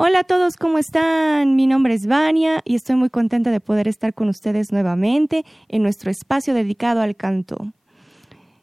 Hola a todos, ¿cómo están? Mi nombre es Vania y estoy muy contenta de poder estar con ustedes nuevamente en nuestro espacio dedicado al canto.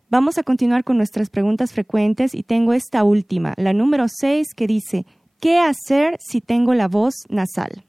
Vamos a continuar con nuestras preguntas frecuentes y tengo esta última, la número 6, que dice, ¿qué hacer si tengo la voz nasal?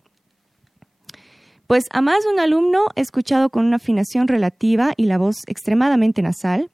Pues a más de un alumno he escuchado con una afinación relativa y la voz extremadamente nasal.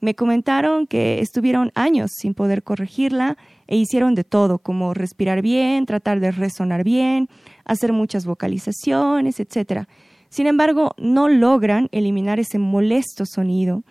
Me comentaron que estuvieron años sin poder corregirla e hicieron de todo, como respirar bien, tratar de resonar bien, hacer muchas vocalizaciones, etc. Sin embargo, no logran eliminar ese molesto sonido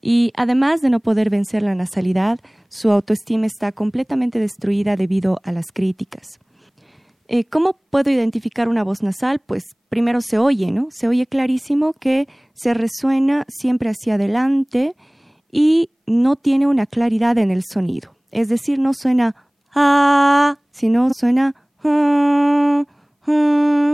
y además de no poder vencer la nasalidad, su autoestima está completamente destruida debido a las críticas. Eh, ¿Cómo puedo identificar una voz nasal? Pues primero se oye, ¿no? Se oye clarísimo que se resuena siempre hacia adelante y no tiene una claridad en el sonido. Es decir, no suena ah, sino suena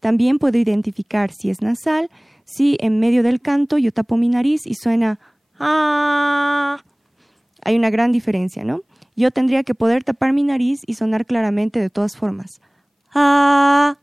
También puedo identificar si es nasal, si en medio del canto yo tapo mi nariz y suena ah. Hay una gran diferencia, ¿no? Yo tendría que poder tapar mi nariz y sonar claramente de todas formas. Ah.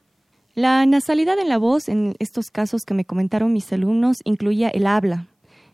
La nasalidad en la voz en estos casos que me comentaron mis alumnos incluía el habla,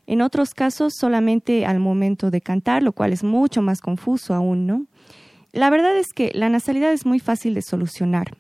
en otros casos solamente al momento de cantar, lo cual es mucho más confuso aún, ¿no? La verdad es que la nasalidad es muy fácil de solucionar.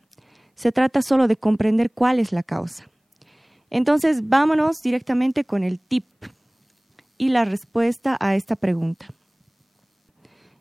Se trata solo de comprender cuál es la causa. Entonces, vámonos directamente con el tip y la respuesta a esta pregunta.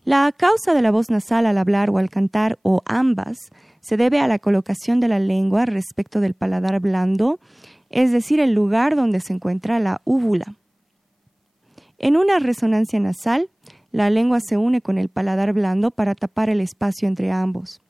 La causa de la voz nasal al hablar o al cantar, o ambas, se debe a la colocación de la lengua respecto del paladar blando, es decir, el lugar donde se encuentra la úvula. En una resonancia nasal, la lengua se une con el paladar blando para tapar el espacio entre ambos.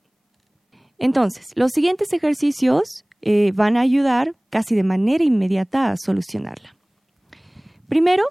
Entonces, los siguientes ejercicios eh, van a ayudar casi de manera inmediata a solucionarla. Primero,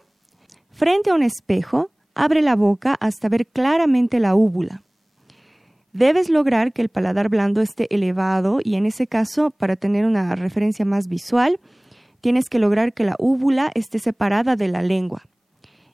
frente a un espejo, abre la boca hasta ver claramente la úvula. Debes lograr que el paladar blando esté elevado y en ese caso, para tener una referencia más visual, tienes que lograr que la úvula esté separada de la lengua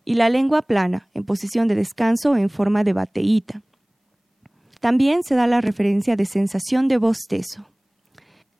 y la lengua plana, en posición de descanso en forma de bateíta. También se da la referencia de sensación de bostezo.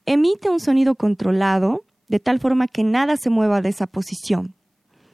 Emite un sonido controlado, de tal forma que nada se mueva de esa posición.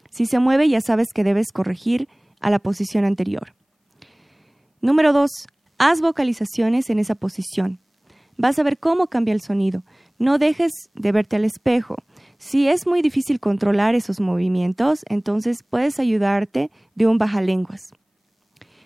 Si se mueve, ya sabes que debes corregir a la posición anterior. Número 2. Haz vocalizaciones en esa posición. Vas a ver cómo cambia el sonido. No dejes de verte al espejo. Si es muy difícil controlar esos movimientos, entonces puedes ayudarte de un bajalenguas.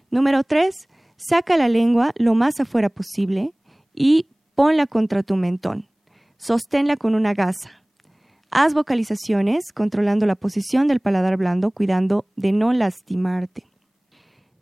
Número 3. Saca la lengua lo más afuera posible y ponla contra tu mentón. Sosténla con una gasa. Haz vocalizaciones controlando la posición del paladar blando, cuidando de no lastimarte.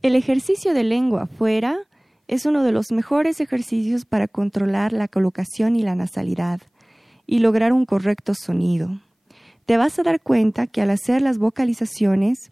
El ejercicio de lengua afuera es uno de los mejores ejercicios para controlar la colocación y la nasalidad y lograr un correcto sonido. Te vas a dar cuenta que al hacer las vocalizaciones,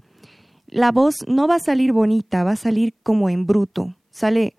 la voz no va a salir bonita, va a salir como en bruto. Sale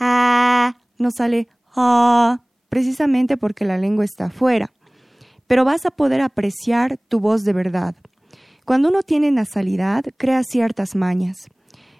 ah, no sale ah, precisamente porque la lengua está afuera. Pero vas a poder apreciar tu voz de verdad. Cuando uno tiene nasalidad, crea ciertas mañas.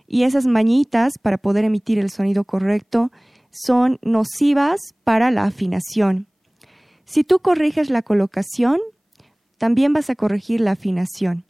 Y esas mañitas, para poder emitir el sonido correcto, son nocivas para la afinación. Si tú corriges la colocación, también vas a corregir la afinación.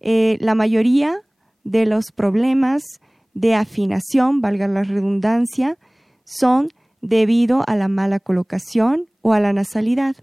Eh, la mayoría de los problemas de afinación, valga la redundancia, son debido a la mala colocación o a la nasalidad.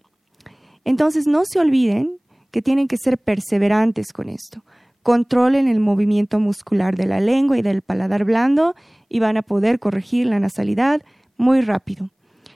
Entonces no se olviden que tienen que ser perseverantes con esto. Controlen el movimiento muscular de la lengua y del paladar blando y van a poder corregir la nasalidad muy rápido.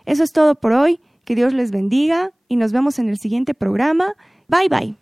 Eso es todo por hoy. Que Dios les bendiga y nos vemos en el siguiente programa. Bye bye.